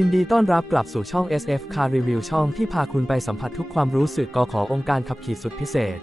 ยินดีต้อนรับกลับสู่ช่อง SF Car Review ช่องที่พาคุณไปสัมผัสทุกความรู้สึกกขององค์การขับขี่สุดพิเศษ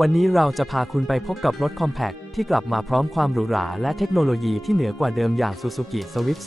วันนี้เราจะพาคุณไปพบกับรถ Compact ที่กลับมาพร้อมความหรูหราและเทคโนโลยีที่เหนือกว่าเดิมอย่าง Suzuki Swift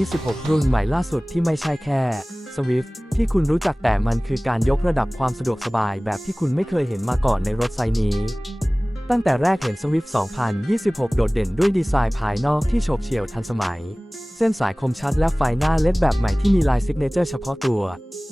2026 รุ่นใหม่ล่าสุดที่ไม่ใช่แค่ Swift ที่คุณรู้จักแต่มันคือการยกระดับความสะดวกสบายแบบที่คุณไม่เคยเห็นมาก่อนในรถไซส์นี้ ตั้งแต่แรกเห็น Swift 2026 โดดเด่นด้วยดีไซน์ภายนอกที่โฉบเฉี่ยวทันสมัย เส้นสายคมชัดและไฟหน้าเลดแบบใหม่ที่มีลายซิกเนเจอร์เฉพาะตัว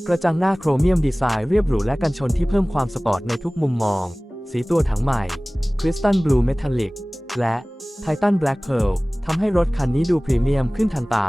กระจังหน้าโครเมียมดีไซน์เรียบหรูและกันชนที่เพิ่มความสปอร์ตในทุกมุมมอง สีตัวถังใหม่คริสตัลบลูเมทัลลิกและไททันแบล็กเพ r l ทำให้รถคันนี้ดูพรีเมียมขึ้นทันตา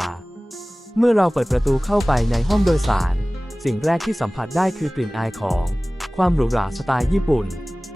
เมื่อเราเปิดประตูเข้าไปในห้องโดยสาร สิ่งแรกที่สัมผัสได้คือกลิ่นอายของ ความหรูหราสไตล์ญี่ปุ่น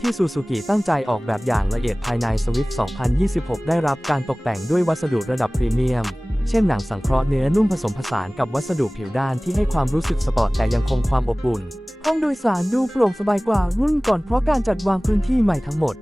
ที่ซูซูกิตั้งใจออกแบบอย่างละเอียดภายใน Swift 2026 ได้รับการตกแต่งด้วยวัสดุระดับพรีเมียม เช่นหนังสังเคราะห์เนื้อนุ่มผสมผสานกับวัสดุผิวด้านที่ให้ความรู้สึกสปอร์ตแต่ยังคงความอบอุ่น ห้องโดยสารดูโปร่งสบายกว่ารุ่นก่อนเพราะการจัดวางพื้นที่ใหม่ทั้งหมด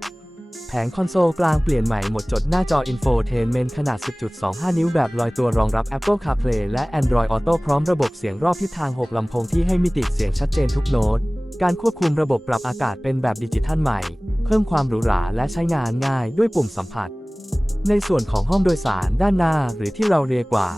แผงคอนโซลกลางเปลี่ยนใหม่หมดจดหน้าจอ Infotainment ขนาด 10.25 นิ้วแบบลอยตัวรองรับ Apple CarPlay และ Android Auto พร้อมระบบเสียงรอบทิศทาง 6 ลำโพงที่ให้มิติเสียงชัดเจนทุกโน้ต การควบคุมระบบปรับอากาศเป็นแบบดิจิทัลใหม่ เพิ่มความหรูหราและใช้งานง่ายด้วยปุ่มสัมผัส ในส่วนของห้องโดยสารด้านหน้าหรือที่เราเรียกว่า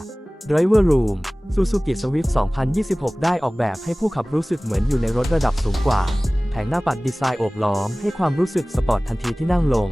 Driver Room Suzuki Swift 2026 ได้ออกแบบให้ผู้ขับรู้สึกเหมือนอยู่ในรถระดับสูงกว่า แผงหน้าปัดดีไซน์โอบล้อมให้ความรู้สึกสปอร์ตทันทีที่นั่งลง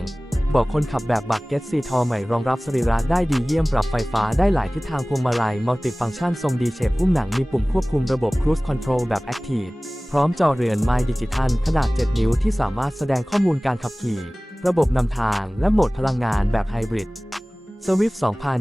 บอกคนขับแบบบักเก็ตซีทอใหม่รองรับสรีระได้ดีเยี่ยมปรับไฟฟ้าได้หลายทิศทางพวงมาลัยมัลติฟังก์ชันทรงดีเชฟหุ้มหนังมีปุ่มควบคุมระบบ Cruise Control แบบ Active พร้อมจอเรือนไมดิจิทัลขนาด 7 นิ้วที่สามารถแสดงข้อมูลการขับขี่ ระบบนำทางและโหมดพลังงานแบบไฮบริด Swift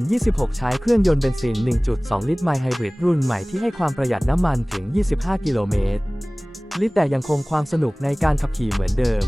2026 ใช้เครื่องยนต์เบนซิน 1.2 ลิตรไมล์ไฮบริดรุ่นใหม่ที่ให้ความประหยัดน้ำมันถึง 25 กิโลเมตรลิตรแต่ยังคงความสนุกในการขับขี่เหมือนเดิม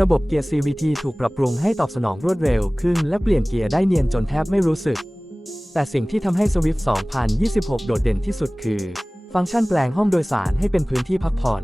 ระบบเกียร์ CVT ถูกปรับปรุงให้ตอบสนองรวดเร็วขึ้นและเปลี่ยนเกียร์ได้เนียนจนแทบไม่รู้สึก แต่สิ่งที่ทำให้ Swift 2026 โดดเด่นที่สุดคือ ฟังก์ชันแปลงห้องโดยสารให้เป็นพื้นที่พักผ่อน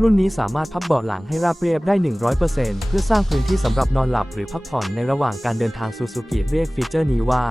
รุ่นนี้สามารถพับเบาะหลังให้ราบเรียบได้ 100%เพื่อสร้างพื้นที่สำหรับนอนหลับหรือพักผ่อนในระหว่างการเดินทางซูซูกิเรียกฟีเจอร์นี้ว่า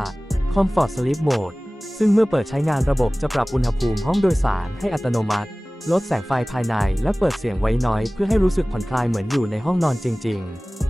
Comfort Sleep Mode ซึ่งเมื่อเปิดใช้งานระบบจะปรับอุณหภูมิห้องโดยสารให้อัตโนมัติ ลดแสงไฟภายในและเปิดเสียงไว้น้อยเพื่อให้รู้สึกผ่อนคลายเหมือนอยู่ในห้องนอนจริง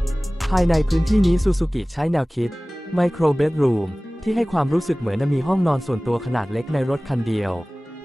ๆ ภายในพื้นที่นี้ซูซูกิใช้แนวคิด Micro Bedroom ที่ให้ความรู้สึกเหมือนมีห้องนอนส่วนตัวขนาดเล็กในรถคันเดียว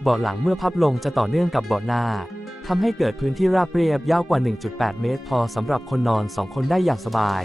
เบาะหลังเมื่อพับลงจะต่อเนื่องกับเบาะหน้าทำให้เกิดพื้นที่ราบเรียบยาวกว่า 1.8 เมตร พอสำหรับคนนอน 2 คนได้อย่างสบาย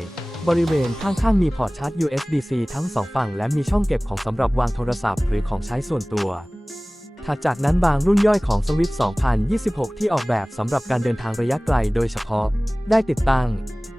บริเวณข้างๆมีพอร์ตชาร์จ USB-C ทั้ง 2 ฝั่ง และมีช่องเก็บของสำหรับวางโทรศัพท์หรือของใช้ส่วนตัว ถัดจากนั้นบางรุ่นย่อยของ Swift 2026 ที่ออกแบบสำหรับการเดินทางระยะไกลโดยเฉพาะ ได้ติดตั้ง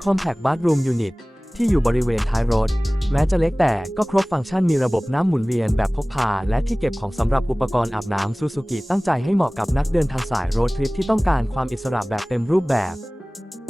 Compact Bathroom Unit ที่อยู่บริเวณท้ายรถ แม้จะเล็กแต่ก็ครบฟังก์ชันมีระบบน้ำหมุนเวียนแบบพกพา และที่เก็บของสำหรับอุปกรณ์อาบน้ำซูซูกิตั้งใจให้เหมาะกับนักเดินทางสายโรดทริปที่ต้องการความอิสระแบบเต็มรูปแบบ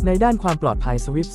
ในด้านความปลอดภัย Swift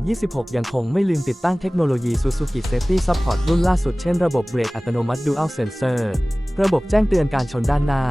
2026 ยังคงไม่ลืมติดตั้งเทคโนโลยี Suzuki Safety Support รุ่นล่าสุดเช่นระบบเบรกอัตโนมัติ Dual Sensor ระบบแจ้งเตือนการชนด้านหน้า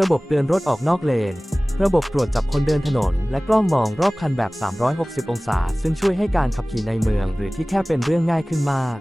ระบบเตือนรถออกนอกเลน ระบบตรวจจับคนเดินถนน และกล้องมองรอบคันแบบ 360 องศา ซึ่งช่วยให้การขับขี่ในเมือง หรือที่แค่เป็นเรื่องง่ายขึ้นมาก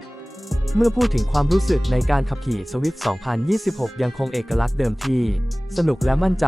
เมื่อพูดถึงความรู้สึกในการขับขี่ Swift 2026 ยังคงเอกลักษณ์เดิมที่ สนุกและมั่นใจ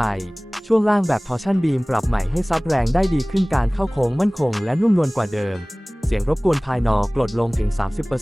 ช่วงล่างแบบ Torsion Beam ปรับใหม่ให้ซับแรงได้ดีขึ้นการเข้าโค้งมั่นคงและนุ่มนวลกว่าเดิม เสียงรบกวนภายนอกลดลงถึง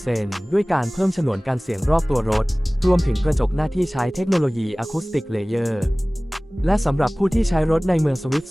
30%ด้วยการเพิ่มฉนวนการเสียงรอบตัวรถ รวมถึงกระจกหน้าที่ใช้เทคโนโลยี Acoustic Layer และสำหรับผู้ที่ใช้รถในเมือง Swift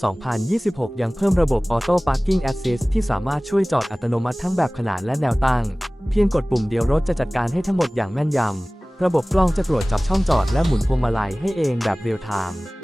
2026 ยังเพิ่มระบบ Auto Parking Assist ที่สามารถช่วยจอดอัตโนมัติทั้งแบบขนานและแนวตั้ง เพียงกดปุ่มเดียวรถจะจัดการให้ทั้งหมดอย่างแม่นยำ ระบบกล้องจะตรวจจับช่องจอดและหมุนพวงมาลัยให้เองแบบเรียลไทม์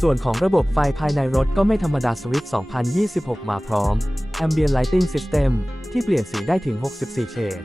ส่วนของระบบไฟภายในรถก็ไม่ธรรมดา Swift 2026 มาพร้อม Ambient Lighting System ที่เปลี่ยนสีได้ถึง 64 เฉด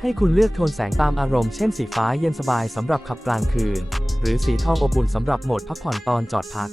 ให้คุณเลือกโทนแสงตามอารมณ์ เช่นสีฟ้าเย็นสบายสำหรับขับกลางคืน หรือสีทองอบอุ่นสำหรับโหมดพักผ่อนตอนจอดพัก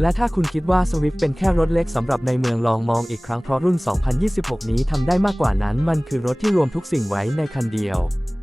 และถ้าคุณคิดว่า Swift เป็นแค่รถเล็กสำหรับในเมืองลองมองอีกครั้งเพราะรุ่น 2026 นี้ทำได้มากกว่านั้นมันคือรถที่รวมทุกสิ่งไว้ในคันเดียว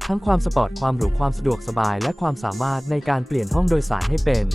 ทั้งความสปอร์ตความหรูความสะดวกสบาย และความสามารถในการเปลี่ยนห้องโดยสารให้เป็น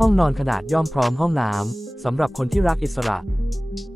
ห้องนอนขนาดย่อมพร้อมห้องน้ำสำหรับคนที่รักอิสระ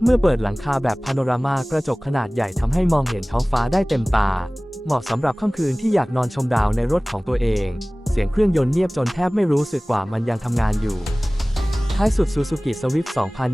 เมื่อเปิดหลังคาแบบพาโนรามากระจกขนาดใหญ่ทำให้มองเห็นท้องฟ้าได้เต็มตา เหมาะสำหรับค่ำคืนที่อยากนอนชมดาวในรถของตัวเองสีสียงเครื่องยนต์เงียบจนแทบไม่รู้สึกว่ามันยังทำงานอยู่ ท้ายสุด Suzuki Swift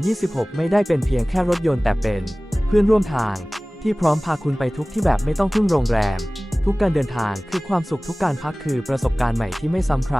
2026 ไม่ได้เป็นเพียงแค่รถยนต์แต่เป็น เพื่อนร่วมทางที่พร้อมพาคุณไปทุกที่แบบไม่ต้องพึ่งโรงแรม ทุกการเดินทางคือความสุขทุกการพักคือประสบการณ์ใหม่ที่ไม่ซ้ำใคร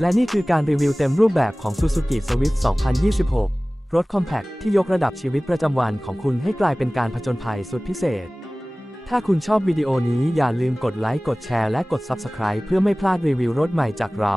และนี่คือการรีวิวเต็มรูปแบบของ Suzuki Swift 2026 รถคอมแพคที่ยกระดับชีวิตประจำวันของคุณให้กลายเป็นการผจญภัยสุดพิเศษ ถ้าคุณชอบวิดีโอนี้อย่าลืมกดไลค์ กดแชร์ และกด Subscribe เพื่อไม่พลาดรีวิวรถใหม่จากเรา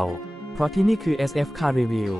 เพราะที่นี่คือ SF Car Review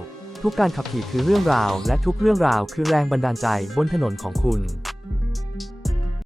ทุกการขับขี่คือเรื่องราว และทุกเรื่องราวคือแรงบันดาลใจบนถนนของคุณ